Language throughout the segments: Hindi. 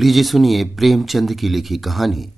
लीजिए सुनिए प्रेमचंद की लिखी कहानी,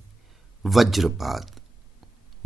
वज्रपात।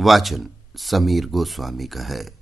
वाचन समीर गोस्वामी का है।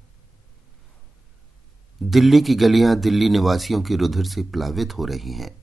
दिल्ली की गलियाँ दिल्ली निवासियों की रुधिर से प्लावित हो रही हैं।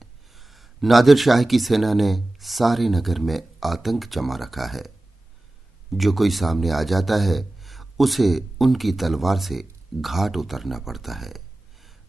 नादिर शाह की सेना ने सारे नगर में आतंक जमा रखा है। जो कोई सामने आ जाता है, उसे उनकी तलवार से घाट उतरना पड़ता है।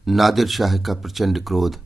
नादिर शाह का प्रचंड क्रोध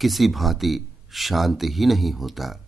किसी भांति शांत ही नहीं होता।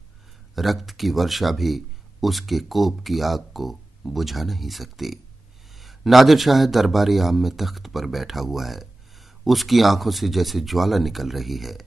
रक्त की वर्षा भी उसके कोप की आग को बुझा नहीं सकती। नादिर शाह दरबारी आम में तख्त पर बैठा हुआ है। उसकी आँखों से जैसे ज्वाला निकल रही है।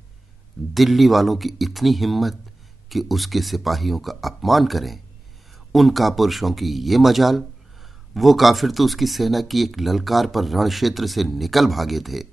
दिल्ली वालों की इतनी हिम्मत कि उसके सिपाहियों का अपमान करें। उन कापुरुषों की ये मजाल, वो काफिर तो उसकी सेना की एक ललकार पर रण क्षेत्र से निकल भागे थे।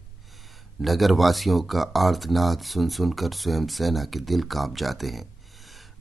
नगरवासियों का आर्तनाद सुन सुनकर स्वयं सेना के दिल काँप जाते हैं।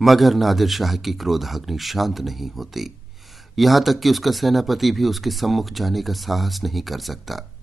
मगर नादिर शाह की क्रोधाग्नि शांत नहीं होती। यहाँ तक कि उसका सेनापति भी उसके सम्मुख जाने का साहस नहीं कर सकता।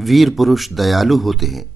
वीर पुरुष दयालु होते हैं।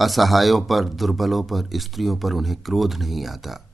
असहायों पर, दुर्बलों पर, स्त्रियों पर उन्हें क्रोध नहीं आता।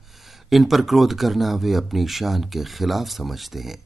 इन पर क्रोध करना वे अपनी शान के खिलाफ समझते हैं।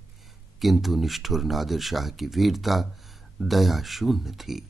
किंतु निष्ठुर नादिर शाह की वीरता दया शून्य थी।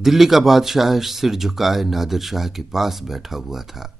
दिल्ली का बादशाह सिर झुकाए नादिर शाह के पास बैठा हुआ था।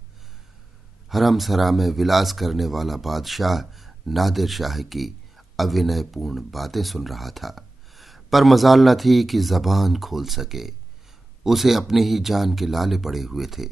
हरम सरा में विलास करने वाला बादशाह नादिर शाह की अविनयपूर्ण बातें सुन रहा था। पर मजाल न थी कि जबान खोल सके। उसे अपने ही जान के लाले पड़े हुए थे।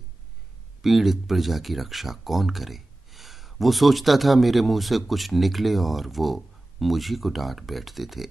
पीड़ित प्रजा की रक्षा कौन करे? वो सोचता था मेरे मुँह से कुछ निकले और वो मुझी को डांट बैठते थे।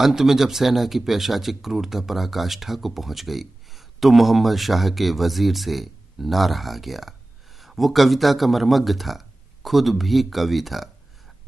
अंत में जब सेना की पैशाचिक क्रूरता पराकाष्ठा को पहुँच गई तो मोहम्मद शाह के वज़ीर से ना रहा गया। वो कविता का मर्मज्ञ था, खुद भी कवि था।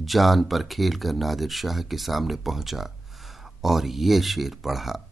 जान पर खेल कर नादिर शाह के सामने पहुँचा और ये शेर पढ़ा,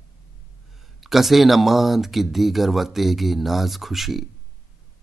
कसे न मांद की दीगर व तेगे नाज खुशी,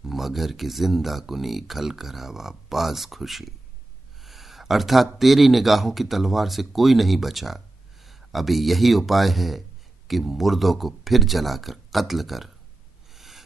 मगर की ज़िंदा कुनी खल करावा बाज खुशी। अर्थात तेरी निगाहों की तलवार से कोई नहीं बचा। अभी यही उपाय है कि मुर्दों को फिर जलाकर कत्ल कर।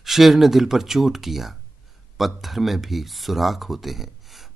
शेर ने दिल पर चोट किया पत्थर में भी सुराख होते हैं,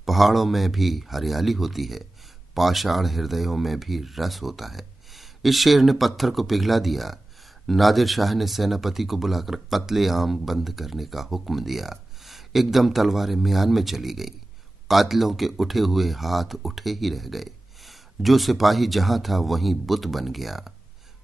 पहाड़ों में भी हरियाली होती है, पाषाण हृदयों में भी रस होता है। इस शेर ने पत्थर को पिघला दिया। नादिर शाह ने सेनापति को बुलाकर कत्ले आम बंद करने का हुक्म दिया। एकदम तलवारें म्यान में चली गई। कातिलों के उठे हुए हाथ उठे ही रह गए। जो सिपाही जहाँ था वहीं बुत बन गया।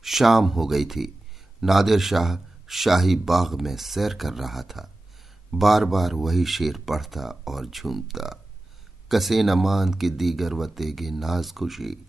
शाम हो गई थी। नादिर शाह शाही बाग में सैर कर रहा था। बार बार वही शेर पढ़ता और झूमता। कसे न मान की दीगर व तेगे नाज खुशी,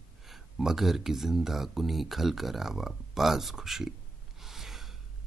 मगर की ज़िंदा कुनी खल कर आवा बाज खुशी।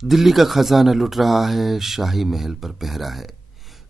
दिल्ली का खजाना लुट रहा है, शाही महल पर पहरा है।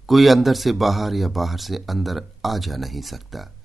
कोई अंदर से बाहर या बाहर से अंदर आ जा नहीं सकता।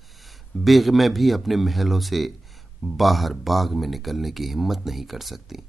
बेग में भी अपने महलों से बाहर बाग में निकलने की हिम्मत नहीं कर सकती।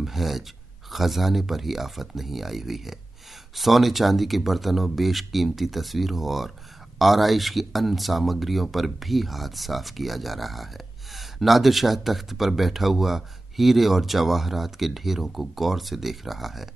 महज खजाने पर ही आफत नहीं आई हुई है। सोने चांदी के बर्तनों, बेशकीमती तस्वीरों और आरइश की अन्य सामग्रियों पर भी हाथ साफ़ किया जा रहा है। नादिर शाह तख्त पर बैठा हुआ हीरे और जवाहरात के ढेरों को गौर से देख रहा है।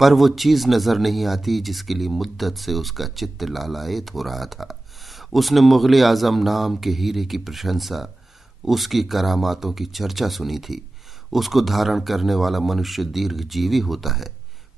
पर वो चीज़ नज़र नहीं आती जिसके लिए मुद्दत से उसका चित्त लालायत हो रहा था। उसने मुगल आज़म नाम के हीरे की प्रशंसा, उसकी करामातों की चर्चा सुनी थी। उसको धारण करने वाला मनुष्य दीर्घ जीवी होता है।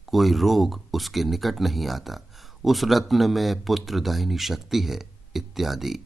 कोई रोग उसके निकट नहीं आता। उस रत्न में पुत्र दाहिनी शक्ति है, इत्यादि।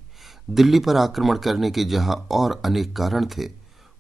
दिल्ली पर आक्रमण करने के जहाँ और अनेक कारण थे,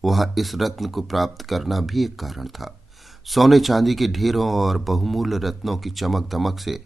वहाँ इस रत्न को प्राप्त करना भी एक कारण था। सोने चांदी के ढेरों और बहुमूल्य रत्नों की चमक दमक से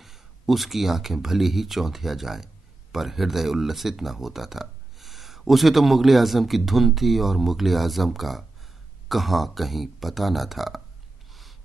उसकी आँखें भली ही चौंधिया जाए, पर हृदय उल्लसित न होता था। उसे तो मुगल आज़म की धुन थी और मुगल आज़म का कहा कहीं पता न था।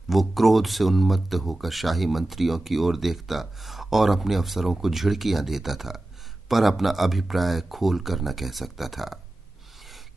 वो क्रोध से उन्मत्त होकर शाही मंत्रियों की ओर देखता और अपने अफसरों को झिड़कियाँ देता था, पर अपना अभिप्राय खोल कर न कह सकता था।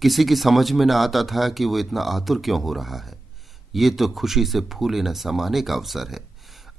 किसी की समझ में न आता था कि वो इतना आतुर क्यों हो रहा है। ये तो खुशी से फूले न समाने का अवसर है।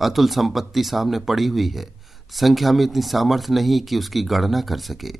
अतुल संपत्ति सामने पड़ी हुई है। संख्या में इतनी सामर्थ्य नहीं कि उसकी गणना कर सके।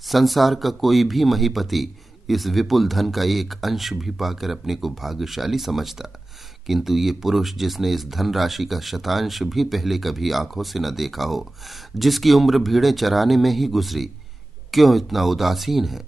संसार का कोई भी महीपति इस विपुल धन का एक अंश भी पाकर अपने को भाग्यशाली समझता। किंतु ये पुरुष जिसने इस धनराशि का शतांश भी पहले कभी आँखों से न देखा हो, जिसकी उम्र भीड़े चराने में ही गुजरी, क्यों इतना उदासीन है?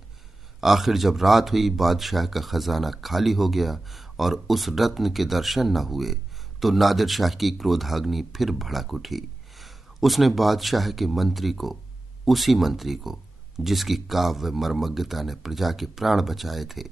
आखिर जब रात हुई, बादशाह का खजाना खाली हो गया और उस रत्न के दर्शन न हुए तो नादिर शाह की क्रोधाग्नि फिर भड़क उठी। उसने बादशाह के मंत्री को, उसी मंत्री को, जिसकी काव्य मर्मज्ञता ने प्रजा के प्राण बचाए थे,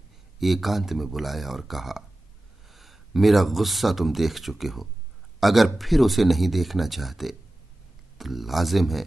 एकांत में बुलाया और कहा मेरा गुस्सा तुम देख चुके हो। अगर फिर उसे नहीं देखना चाहते तो लाजिम है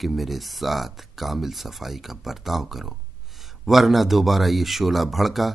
कि मेरे साथ कामिल सफ़ाई का बर्ताव करो। वरना दोबारा ये शोला भड़का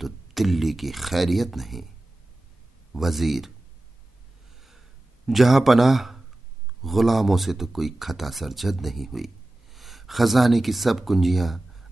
तो दिल्ली की खैरियत नहीं। वज़ीर, जहाँ पनाह, गुलामों से तो कोई खता सरजद नहीं हुई। खजाने की सब कुंजियाँ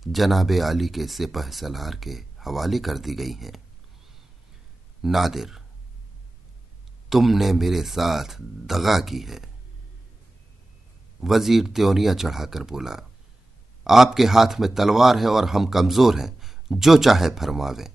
जनाबे आली के सिपह सलार के हवाले कर दी गई हैं। नादिर, तुमने मेरे साथ दगा की है। वज़ीर त्योरियाँ चढ़ाकर बोला, आपके हाथ में तलवार है और हम कमज़ोर हैं, जो चाहे फरमावे,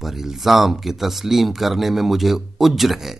पर इल्ज़ाम के तस्लीम करने में मुझे उज्र है।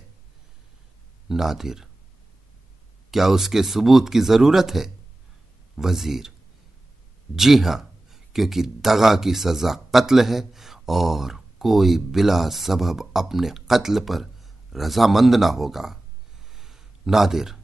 नादिर, क्या उसके सबूत की ज़रूरत है? वज़ीर, जी हाँ, क्योंकि दगा की सजा कत्ल है और कोई बिला सबब अपने कत्ल पर रजामंद ना होगा। नादिर,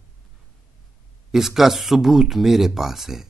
इसका सबूत मेरे पास है।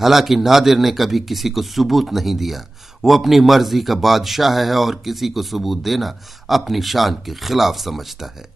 हालाँकि नादिर ने कभी किसी को सबूत नहीं दिया। वो अपनी मर्ज़ी का बादशाह है और किसी को सबूत देना अपनी शान के खिलाफ समझता है।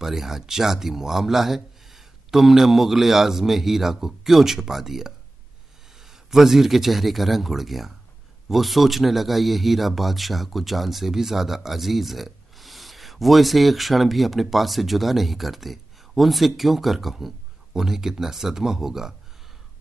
पर यहाँ जाति मामला है। तुमने मुगले आजमे हीरा को क्यों छिपा दिया? वज़ीर के चेहरे का रंग उड़ गया। वो सोचने लगा, ये हीरा बादशाह को जान से भी ज़्यादा अज़ीज़ है। वो इसे एक क्षण भी अपने पास से जुदा नहीं करते। उनसे क्यों कर कहूँ? उन्हें कितना सदमा होगा।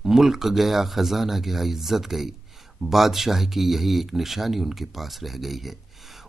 मुल्क गया, खजाना गया, इज़्ज़त गई। बादशाह की यही एक निशानी उनके पास रह गई है।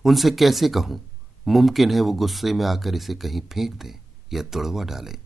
उनसे कैसे कहूँ? मुमकिन है वो गुस्से में आकर इसे कहीं फेंक दे या तोड़वा डाले।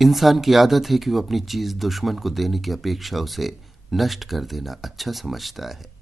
इंसान की आदत है कि वो अपनी चीज़ दुश्मन को देने की अपेक्षा उसे नष्ट कर देना अच्छा समझता है।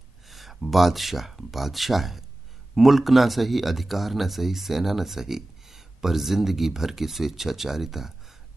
बादशाह बादशाह है। मुल्क ना सही, अधिकार ना सही, सेना ना सही, पर ज़िंदगी भर की स्वेच्छाचारिता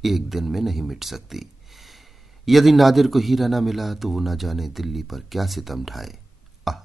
एक दिन में नहीं मिट सकती। यदि नादिर को हीरा ना मिला तो वो ना जाने दिल्ली पर क्या सितम ढाए। आह,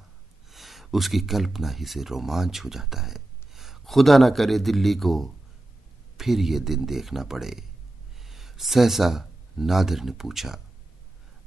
उसकी कल्पना ही से रोमांच हो जाता है। खुदा ना करे दिल्ली को फिर ये दिन देखना पड़े। सहसा नादिर ने पूछा,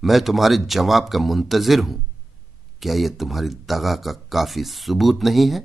मैं तुम्हारे जवाब का मुंतजिर हूँ। क्या यह तुम्हारी दगा का काफ़ी सबूत नहीं है?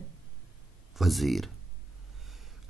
वज़ीर,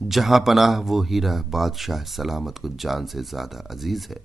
जहाँ पनाह वो हीरा बादशाह सलामत को जान से ज़्यादा अज़ीज़ है,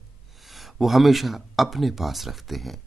वो हमेशा अपने पास रखते हैं।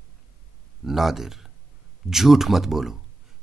नादिर, झूठ मत बोलो।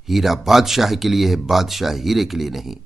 हीरा बादशाह के लिए है, बादशाह हीरे के लिए नहीं।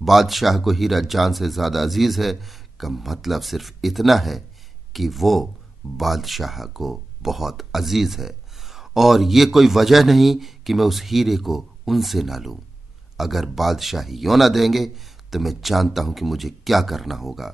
बादशाह को हीरा जान से ज़्यादा अज़ीज़ है, का मतलब सिर्फ़ इतना है कि वो बादशाह को बहुत अज़ीज़ है। और ये कोई वजह नहीं कि मैं उस हीरे को उनसे ना लू। अगर बादशाह यो ना देंगे तो मैं जानता हूँ कि मुझे क्या करना होगा।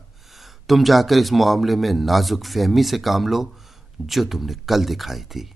तुम जाकर इस मामले में नाजुक फहमी से काम लो, जो तुमने कल दिखाई थी।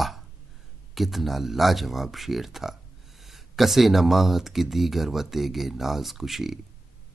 आह, कितना लाजवाब शेर था। कसे न मात की दीगर व तेगे नाज खुशी,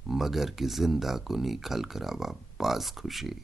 मगर की ज़िंदा कुनी खल करावा पास खुशी।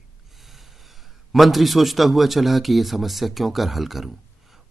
मंत्री सोचता हुआ चला कि यह समस्या क्यों कर हल करूँ?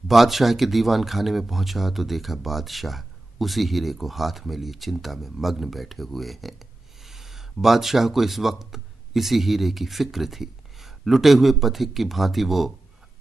बादशाह के दीवान खाने में पहुँचा तो देखा बादशाह उसी हीरे को हाथ में लिए चिंता में मग्न बैठे हुए हैं। बादशाह को इस वक्त इसी हीरे की फ़िक्र थी। लुटे हुए पथिक की भांति वो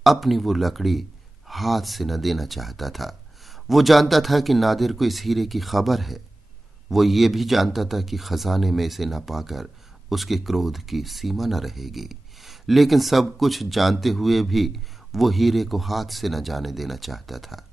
अपनी वो लकड़ी हाथ से न देना चाहता था। वो जानता था कि नादिर को इस हीरे की खबर है। वो ये भी जानता था कि खजाने में इसे न पाकर उसके क्रोध की सीमा न रहेगी। लेकिन सब कुछ जानते हुए भी वो हीरे को हाथ से न जाने देना चाहता था।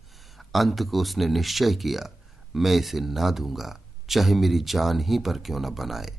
अंत को उसने निश्चय किया, मैं इसे ना दूँगा, चाहे मेरी जान ही पर क्यों न बनाए।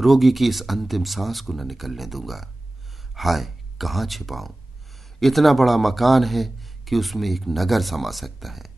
रोगी की इस अंतिम सांस को न निकलने दूँगा। हाय, कहाँ छिपाऊं? इतना बड़ा मकान है कि उसमें एक नगर समा सकता है,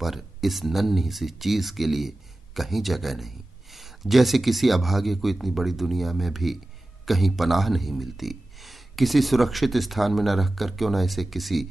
पर इस नन्ही सी चीज़ के लिए कहीं जगह नहीं। जैसे किसी अभागे को इतनी बड़ी दुनिया में भी कहीं पनाह नहीं मिलती। किसी सुरक्षित स्थान में न रखकर क्यों न इसे किसी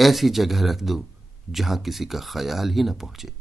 ऐसी जगह रख दू, जहाँ किसी का ख्याल ही न पहुँचे।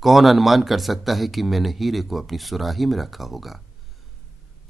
कौन अनुमान कर सकता है कि मैंने हीरे को अपनी सुराही में रखा होगा?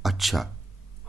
अच्छा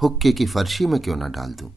हुक्के की फर्शी में क्यों ना डाल दूँ?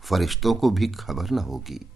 फरिश्तों को भी खबर न होगी।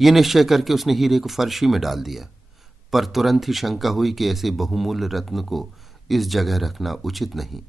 ये निश्चय करके उसने हीरे को फर्शी में डाल दिया, पर तुरंत ही शंका हुई कि ऐसे बहुमूल्य रत्न को इस जगह रखना उचित नहीं।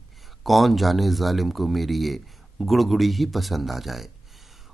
कौन जाने जालिम को मेरी ये गुड़गुड़ी ही पसंद आ जाए।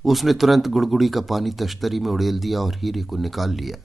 उसने तुरंत गुड़गुड़ी का पानी तश्तरी में उड़ेल दिया और हीरे को निकाल लिया।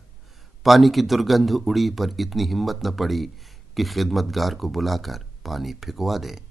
पानी की दुर्गंध उड़ी पर इतनी हिम्मत न पड़ी कि खिदमतगार को बुलाकर पानी फिकवा दे।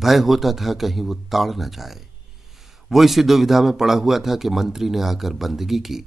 भय होता था कहीं वो ताड़ न जाए। वो इसी दुविधा में पड़ा हुआ था कि मंत्री ने आकर बंदगी की।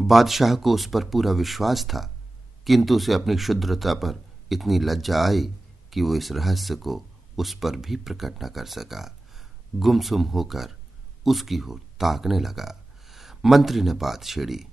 बादशाह को उस पर पूरा विश्वास था, किंतु उसे अपनी शुद्रता पर इतनी लज्जा आई कि वो इस रहस्य को उस पर भी प्रकट न कर सका। गुमसुम होकर उसकी हो ताकने लगा। मंत्री ने बात छेड़ी।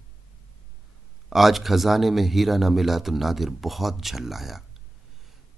आज खजाने में हीरा न मिला तो नादिर बहुत झल्लाया।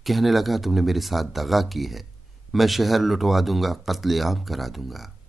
कहने लगा, तुमने मेरे साथ दगा की है। मैं शहर लुटवा दूँगा, कत्ले आम करा दूँगा।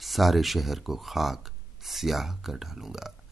सारे शहर को खाक, स्याह कर डालूँगा।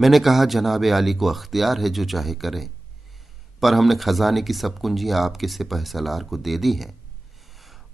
मैंने कहा, जनाब आली को अख्तियार है जो चाहे करें। पर हमने खजाने की सब कुंजियाँ आपके सिपह सलार को दे दी हैं।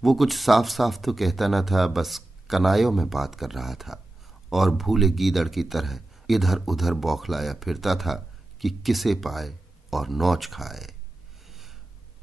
वो कुछ साफ़ साफ़ तो कहता न था, बस कनायों में बात कर रहा था और भूले गीदड़ की तरह इधर उधर बौखलाया, फिरता था कि किसे पाए और नौच खाए।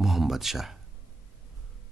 मोहम्मद शाह,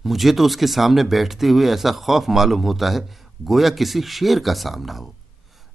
मुझे तो उसके सामने बैठते हुए ऐसा खौफ मालूम होता है, गोया किसी शेर का सामना हो।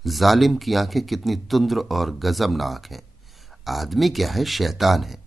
जालिम की आँखें कितनी तुंद्र और गजबनाक हैं। आदमी क्या है? शैतान है।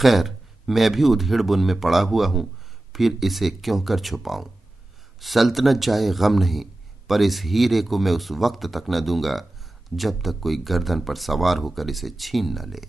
खैर, मैं भी उधेड़ बुन में पड़ा हुआ हूँ फिर इसे क्यों कर छुपाऊं? सल्तनत जाए, गम नहीं, पर इस हीरे को मैं उस वक्त तक न दूँगा, जब तक कोई गर्दन पर सवार होकर इसे छीन न ले।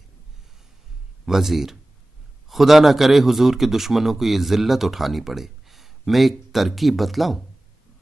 वज़ीर, खुदा ना करे हुजूर के दुश्मनों को यह जिल्लत उठानी पड़े। मैं एक तरकीब बतलाऊं?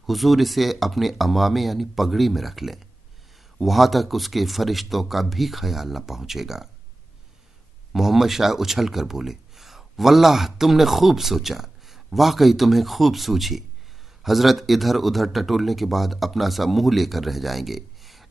हुजूर इसे अपने अमामे यानी पगड़ी में रख लें। वहाँ तक उसके फरिश्तों का भी ख्याल न पहुंचेगा। मोहम्मद शाह उछल कर बोले, वल्लाह, तुमने खूब सोचा। वाकई तुम्हें खूब सूझी। हज़रत इधर उधर टटोलने के बाद अपना सा मुँह लेकर रह जाएँगे।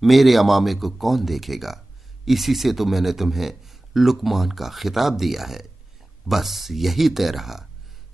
मेरे अमामे को कौन देखेगा? इसी से तो मैंने तुम्हें लुकमान का खिताब दिया है। बस यही तय रहा।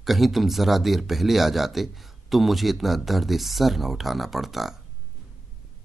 कहीं तुम जरा देर पहले आ जाते तो मुझे इतना दर्द सर न उठाना पड़ता।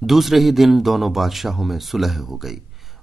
दूसरे ही दिन दोनों बादशाहों में सुलह हो गई।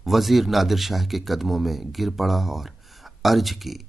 वज़ीर नादिर शाह के कदमों में गिर पड़ा और अर्ज़ की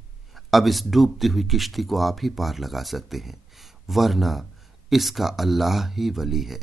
अब इस डूबती हुई किश्ती को आप ही पार लगा सकते हैं, वरना इसका अल्लाह ही वली है।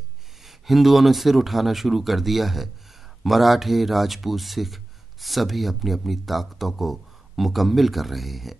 हिंदुओं ने सिर उठाना शुरू कर दिया है। मराठे, राजपूत, सिख सभी अपनी अपनी ताकतों को मुकम्मिल कर रहे हैं।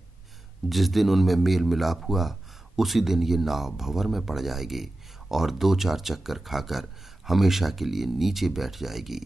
जिस दिन उनमें मेल मिलाप हुआ, उसी दिन ये नाव भंवर में पड़ जाएगी और दो चार चक्कर खाकर हमेशा के लिए नीचे बैठ जाएगी।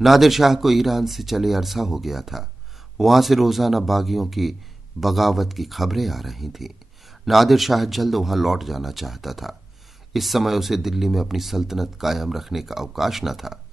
नादिर शाह को ईरान से चले अरसा हो गया था। वहाँ से रोज़ाना बागियों की बगावत की खबरें आ रही थी। नादिर शाह जल्द वहाँ लौट जाना चाहता था। इस समय उसे दिल्ली में अपनी सल्तनत कायम रखने का अवकाश न था।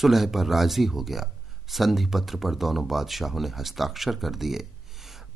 सुलह पर राज़ी हो गया। संधि पत्र पर दोनों बादशाहों ने हस्ताक्षर कर दिए।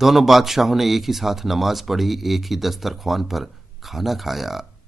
दोनों बादशाहों ने एक ही साथ नमाज़ पढ़ी, एक ही दस्तरखान पर खाना खाया।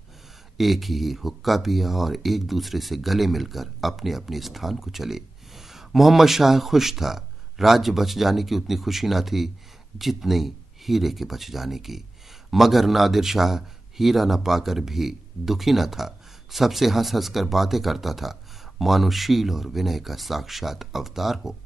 एक ही हुक्का पिया और एक दूसरे से गले मिलकर अपने अपने स्थान को चले। मोहम्मद शाह खुश था। राज्य बच जाने की उतनी खुशी न थी। जितनी हीरे के बच जाने की। मगर नादिर शाह हीरा न पाकर भी दुखी न था। सबसे हंस हंस कर बातें करता था। मानुशील और विनय का साक्षात अवतार हो।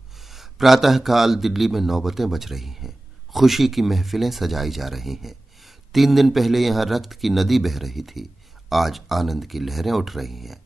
प्रातःकाल दिल्ली में नौबतें बच रही हैं। खुशी की महफिलें सजाई जा रही हैं। तीन दिन पहले यहाँ रक्त की नदी बह रही थी। आज आनंद की लहरें उठ रही हैं।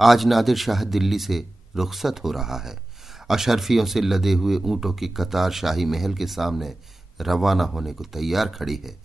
आज नादिर शाह दिल्ली से रुखसत हो रहा है। अशरफियों से लदे हुए ऊंटों की कतार शाही महल के सामने रवाना होने को तैयार खड़ी है।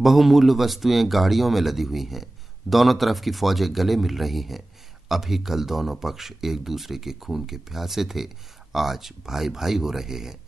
बहुमूल्य वस्तुएँ गाड़ियों में लदी हुई हैं। दोनों तरफ़ की फौजें गले मिल रही हैं। अभी कल दोनों पक्ष एक दूसरे के खून के प्यासे थे। आज भाई भाई हो रहे हैं।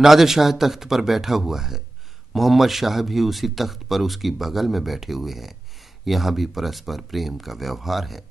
नादिर शाह तख्त पर बैठा हुआ है। मोहम्मद शाह भी उसी तख्त पर उसकी बगल में बैठे हुए हैं। यहाँ भी परस्पर प्रेम का व्यवहार है।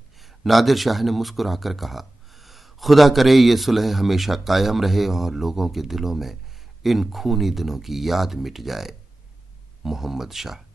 नादिर शाह ने मुस्कुराकर कहा, खुदा करे ये सुलह हमेशा कायम रहे और लोगों के दिलों में इन खूनी दिनों की याद मिट जाए, मोहम्मद शाह।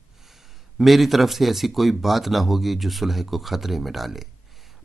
मेरी तरफ़ से ऐसी कोई बात ना होगी जो सुलह को खतरे में डाले।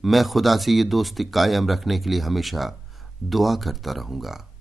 मैं खुदा से ये दोस्ती कायम रखने के लिए हमेशा दुआ करता रहूँगा।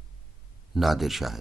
नादिर शाह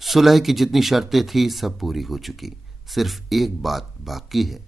सुलह की जितनी शर्तें थी, सब पूरी हो चुकी। सिर्फ़ एक बात बाकी है।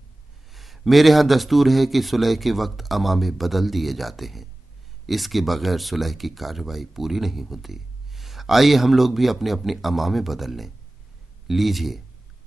मेरे यहाँ दस्तूर है कि सुलह के वक्त अमामे बदल दिए जाते हैं। इसके बगैर सुलह की कार्रवाई पूरी नहीं होती। आइए हम लोग भी अपने अपने अमामे बदल लें। लीजिए,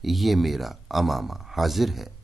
ये मेरा अमामा हाजिर है।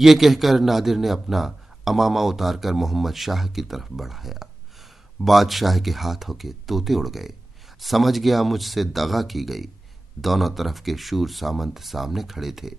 ये कहकर नादिर ने अपना अमामा उतारकर मोहम्मद शाह की तरफ़ बढ़ाया। बादशाह के हाथों के तोते उड़ गए। समझ गया मुझसे दगा की गई। दोनों तरफ़ के शूर सामंत सामने खड़े थे।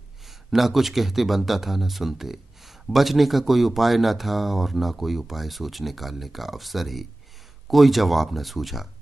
ना कुछ कहते बनता था, न सुनते। बचने का कोई उपाय न था और न कोई उपाय सोच निकालने का अवसर ही कोई जवाब न सूझा।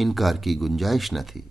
इनकार की गुंजाइश न थी।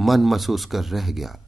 मन महसूस कर रह गया।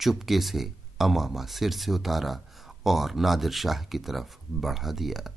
चुपके से अमामा सिर से उतारा और नादिर शाह की तरफ़ बढ़ा दिया।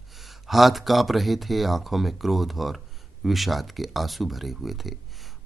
हाथ काँप रहे थे, आँखों में क्रोध और विषाद के आँसू भरे हुए थे।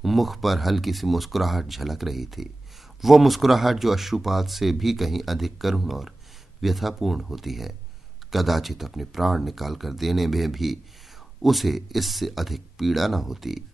मुख पर हल्की सी मुस्कुराहट झलक रही थी। वो मुस्कुराहट जो अश्रुपात से भी कहीं अधिक करुण और व्यथापूर्ण होती है, कदाचित अपने प्राण निकालकर देने में भी उसे इससे अधिक पीड़ा न होती।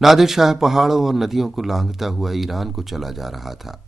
नादिर शाह पहाड़ों और नदियों को लांघता हुआ ईरान को चला जा रहा था।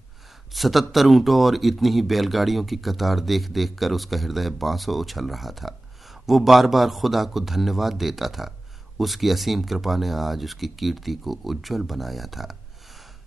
सतहत्तर ऊंटों और इतनी ही बैलगाड़ियों की कतार देख देख कर उसका हृदय बांसों उछल रहा था। वो बार बार खुदा को धन्यवाद देता था। उसकी असीम कृपा ने आज उसकी कीर्ति को उज्जवल बनाया था।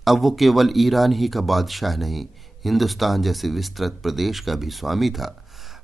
अब वो केवल ईरान ही का बादशाह नहीं, हिंदुस्तान जैसे विस्तृत प्रदेश का भी स्वामी था,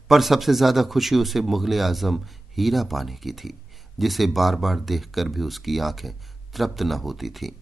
पर सबसे ज़्यादा खुशी उसे मुगल आज़म हीरा पाने की थी, जिसे बार बार देखकर भी उसकी आँखें तृप्त न होती थी।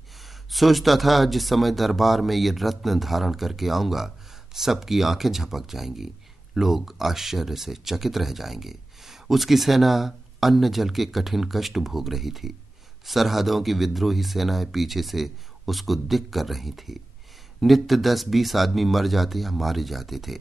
सोचता था, जिस समय दरबार में ये रत्न धारण करके आऊँगा, सबकी आँखें झपक जाएँगी। लोग आश्चर्य से चकित रह जाएँगे। उसकी सेना अन्न जल के कठिन कष्ट भोग रही थी। सरहदों की विद्रोही सेनाएँ पीछे से उसको दिख कर रही थी। नित्य दस बीस आदमी मर जाते या मारे जाते थे,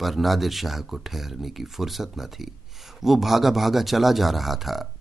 पर नादिर शाह को ठहरने की फुर्सत न थी। वो भागा भागा चला जा रहा था।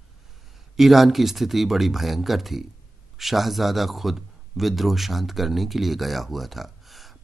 ईरान की स्थिति बड़ी भयंकर थी। शाहजादा खुद विद्रोह शांत करने के लिए गया हुआ था,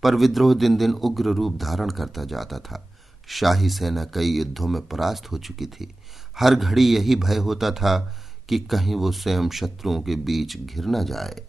पर विद्रोह दिन दिन उग्र रूप धारण करता जाता था। शाही सेना कई युद्धों में परास्त हो चुकी थी। हर घड़ी यही भय होता था कि कहीं वो स्वयं शत्रुओं के बीच घिर न जाए।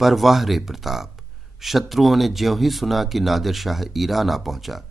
पर वाह रे प्रताप, शत्रुओं ने ज्यों ही सुना कि नादिर शाह ईरान आ पहुँचा,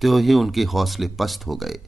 त्यों ही उनके हौसले पस्त हो गए।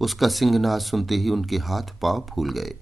उसका सिंहनाद सुनते ही उनके हाथ पाँव फूल गए।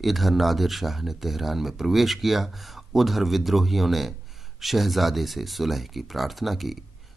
इधर नादिर शाह ने तेहरान में प्रवेश किया उधर विद्रोहियों ने शहजादे से सुलह की प्रार्थना की।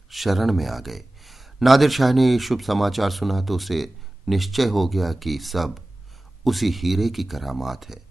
शरण में आ गए। नादिर शाह ने शुभ समाचार सुना तो उसे निश्चय हो गया कि सब उसी हीरे की करामात है।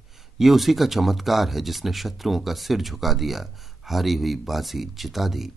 ये उसी का चमत्कार है जिसने शत्रुओं का सिर झुका दिया, हारी हुई बाजी जिता दी।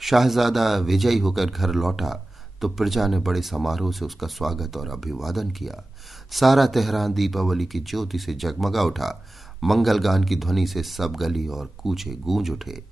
शाहजादा विजयी होकर घर लौटा तो प्रजा ने बड़े समारोह से उसका स्वागत और अभिवादन किया। सारा तेहरान दीपावली की ज्योति से जगमगा उठा। मंगल गान की ध्वनि से सब गली और कूचे गूंज उठे।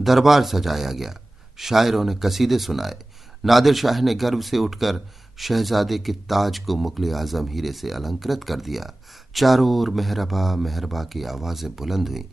दरबार सजाया गया। शायरों ने कसीदे सुनाए। नादिर शाह ने गर्व से उठकर शहजादे के ताज को मुगल आज़म हीरे से अलंकृत कर दिया। चारों ओर मेहरबा मेहरबा की आवाज़ें बुलंद हुई।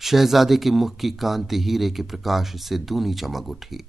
शहजादे के मुख की कांति हीरे के प्रकाश से दूनी चमक उठी।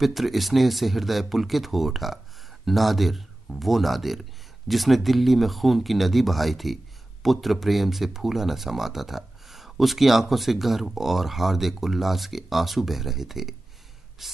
पितृ स्नेह से हृदय पुलकित हो उठा। नादिर, वो नादिर, जिसने दिल्ली में खून की नदी बहाई थी पुत्र प्रेम से फूला न समाता था। उसकी आँखों से गर्व और हार्दिक उल्लास के आँसू बह रहे थे।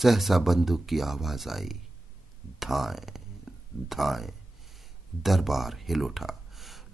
सहसा बंदूक की आवाज़ आई। धाए धाए, दरबार हिल उठा।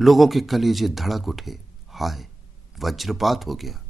लोगों के कलेजे धड़क उठे। हाय, वज्रपात हो गया।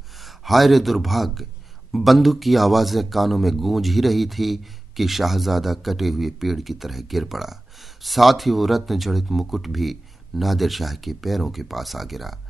हाय रे दुर्भाग्य, बंदूक की आवाज़ें कानों में गूंज ही रही थी कि शाहजादा कटे हुए पेड़ की तरह गिर पड़ा। साथ ही वो रत्न जड़ित मुकुट भी नादिर शाह के पैरों के पास आ गिरा।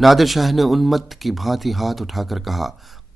नादिर शाह ने उन्मत्त की भांति हाथ उठाकर कहा,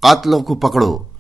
कातलों को पकड़ो।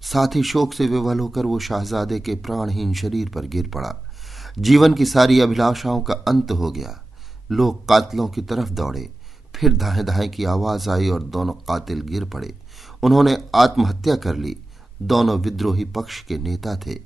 साथ ही शोक से विवल होकर वो शाहजादे के प्राणहीन शरीर पर गिर पड़ा। जीवन की सारी अभिलाषाओं का अंत हो गया। लोग कातलों की तरफ़ दौड़े। फिर धाए धाए की आवाज़ आई और दोनों कातिल गिर पड़े। उन्होंने आत्महत्या कर ली। दोनों विद्रोही पक्ष के नेता थे।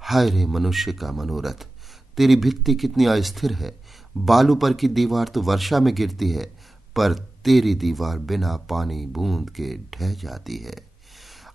हाय रे मनुष्य का मनोरथ, तेरी भित्ति कितनी अस्थिर है। बालू पर की दीवार तो वर्षा में गिरती है, पर तेरी दीवार बिना पानी बूंद के ढह जाती है।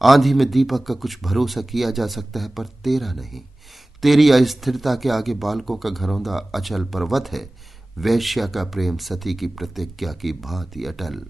आंधी में दीपक का कुछ भरोसा किया जा सकता है, पर तेरा नहीं। तेरी अस्थिरता के आगे बालकों का घरौंदा अचल पर्वत है। वैश्या का प्रेम सती की प्रतिज्ञा की भांति अटल।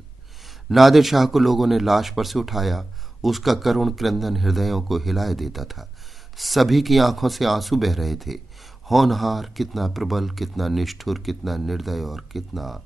नादिर शाह को लोगों ने लाश पर से उठाया। उसका करुण क्रंदन हृदयों को हिलाए देता था। सभी की आँखों से आँसू बह रहे थे। होनहार, कितना प्रबल, कितना निष्ठुर, कितना निर्दय और कितना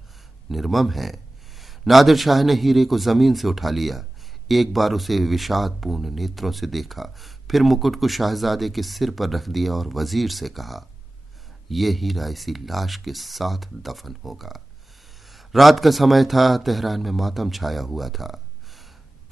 निर्मम है। नादिर शाह ने हीरे को ज़मीन से उठा लिया। एक बार उसे विषादपूर्ण नेत्रों से देखा, फिर मुकुट को शाहजादे के सिर पर रख दिया और वज़ीर से कहा यह हीरा इसी लाश के साथ दफन होगा। रात का समय था, तेहरान में मातम छाया हुआ था।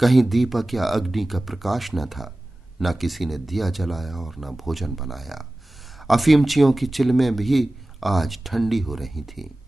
कहीं दीपक या अग्नि का प्रकाश न था, न किसी ने दिया जलाया और न भोजन बनाया। अफीमचियों की चिलमें भी आज ठंडी हो रही थी,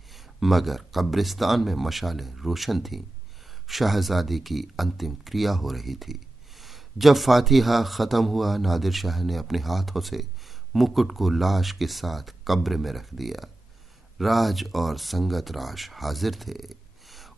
मगर कब्रिस्तान में मशालें रोशन थीं। शाहजादी की अंतिम क्रिया हो रही थी। जब फातिहा खत्म हुआ, नादिर शाह ने अपने हाथों से मुकुट को लाश के साथ कब्र में रख दिया। राज और संगत राज हाजिर थे।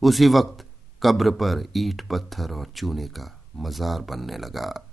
उसी वक्त कब्र पर ईट पत्थर और चूने का मजार बनने लगा।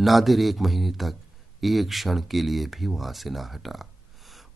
नादिर एक महीने तक एक क्षण के लिए भी वहाँ से ना हटा।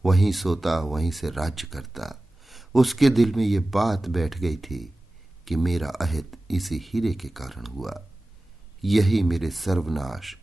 वहीं सोता, वहीं से राज्य करता। उसके दिल में ये बात बैठ गई थी कि मेरा अहित इसी हीरे के कारण हुआ। यही मेरे सर्वनाश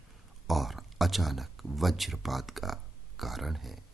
और अचानक वज्रपात का कारण है।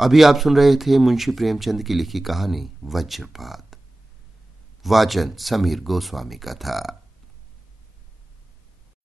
अभी आप सुन रहे थे मुंशी प्रेमचंद की लिखी कहानी, वज्रपात। वाचन समीर गोस्वामी का था।